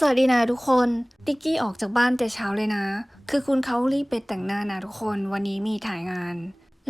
สวัสดีนะทุกคนติกกี้ออกจากบ้านแต่เช้าเลยนะ คือคุณเขารีบไปแต่งหน้านะทุกคนวันนี้มีถ่ายงาน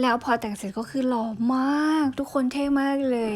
แล้วพอแต่งเสร็จก็คือหล่อมาก ทุกคนเท่มากเลย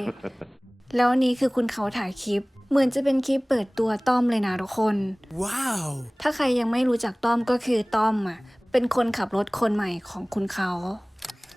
แล้วอันนี้คือคุณเขาถ่ายคลิป เหมือนจะเป็นคลิปเปิดตัวต้อมเลยนะทุกคน Wow. ถ้าใครยังไม่รู้จักต้อมก็คือต้อมอะเป็นคนขับรถคนใหม่ของคุณเขา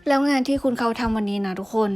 แล้วงานที่คุณเขาทำวันนี้นะทุกคน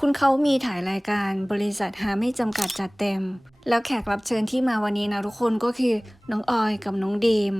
คุณเขามีถ่ายรายการบริษัทหาไม่จำกัดจัดเต็ม แล้วแขกรับเชิญที่มาวันนี้นะทุกคนก็คือน้องออยกับน้องดีม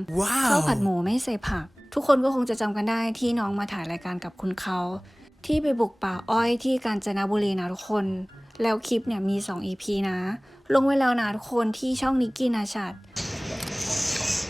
ข้าวผัด Wow. หมูไม่ใส่ผัก ทุกคนก็คงจะจำกันได้ที่น้องมาถ่ายรายการกับคุณเขาที่ไปบุกป่าอ้อยที่กาญจนบุรีนะทุกคน แล้วคลิปเนี่ยมี 2 EP นะ ลงไว้แล้วนะทุกคนที่ช่องนิกกี้นาชัด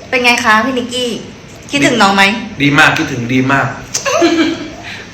เป็นไงคะพี่นิกกี้ คิดถึงน้องไหม ดีมากคิดถึงดีมาก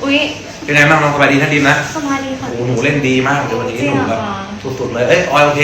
อุ๊ย เป็นไงบ้างน้องสบายดีท่านดีมนะสบายดีค่ะโอ้โหหนูเล่นดีมากเดี๋ยววันนี้จริงหนูเหรอแบบคะสุดๆเลย เอ้ยออยโอเค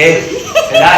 ใช้ได้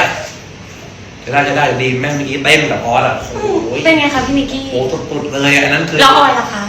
ใช้ได้ใช้ได้ดีแม่งเมื่อกี้เต้นกับออสอะโอ้โหเป็นไงคะพี่นิกกี้โอ้โหสุดๆเลยอันนั้นคือแล้วออยล่ะคะ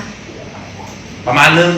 ประมาณนึง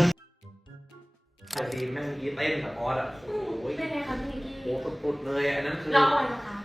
ดีแม่งเมื่อกี้เต้นกับออสอะโอ้โหเป็นไงคะพี่นิกกี้โอ้โหสุดๆเลยอันนั้นคือแล้วออยล่ะคะ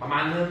ประมาณนึง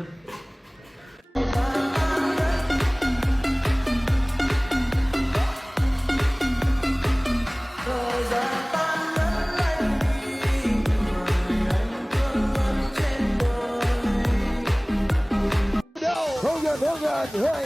พงเงินเฮ้ย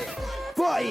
บอย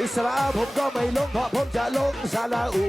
อิสระผมก็ไม่ลงเพราะผมจะลงซาลาอู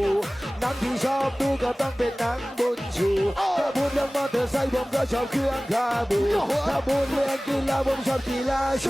หนังที่ชอบดูก็ต้องเป็นหนังบุญชูถ้าพูดเรื่องมอเตอร์ไซค์ผมก็ชอบเครื่องคาบูถ้าพูดเรื่องกีฬาผมชอบกีฬาชู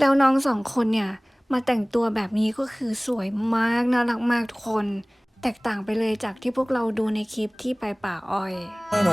แล้วน้องสองคนเนี่ย มาแต่งตัวแบบนี้ก็คือสวยมากน่ารักมากทุกคน แตกต่างไปเลยจากที่พวกเราดูในคลิปที่ไปป่าอ้อยอะไร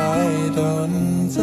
ดนใจ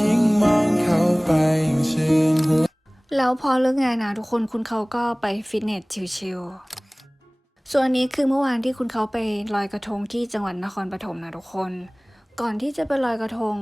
ยิ่งมองเข้าไปยิ่งชื่นหัวแล้วพอเลิกงานนะทุกคนคุณเขาก็ไปฟิตเนสชิลๆส่วนนี้คือเมื่อวานที่คุณเขาไปลอยกระทงที่จังหวัดนครปฐมนะทุกคน ก่อนที่จะไปลอยกระทง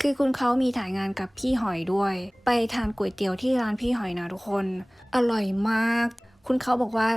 คือคุณเขามีถ่ายงานกับพี่หอยด้วย ไปทานก๋วยเตี๋ยวที่ร้านพี่หอยนะทุกคน อร่อยมาก คุณเขาบอกว่า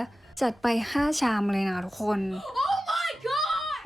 จัดไป 5 ชามเลยนะทุกคน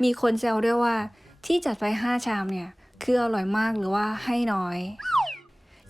มีคนแซวด้วยว่าที่จัดไป 5 ชามเนี่ย คืออร่อยมากหรือว่าให้น้อย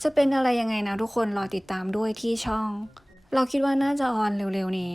จะเป็นอะไรยังไงนะทุกคนรอติดตามด้วยที่ช่อง เราคิดว่าน่าจะออนเร็วๆนี้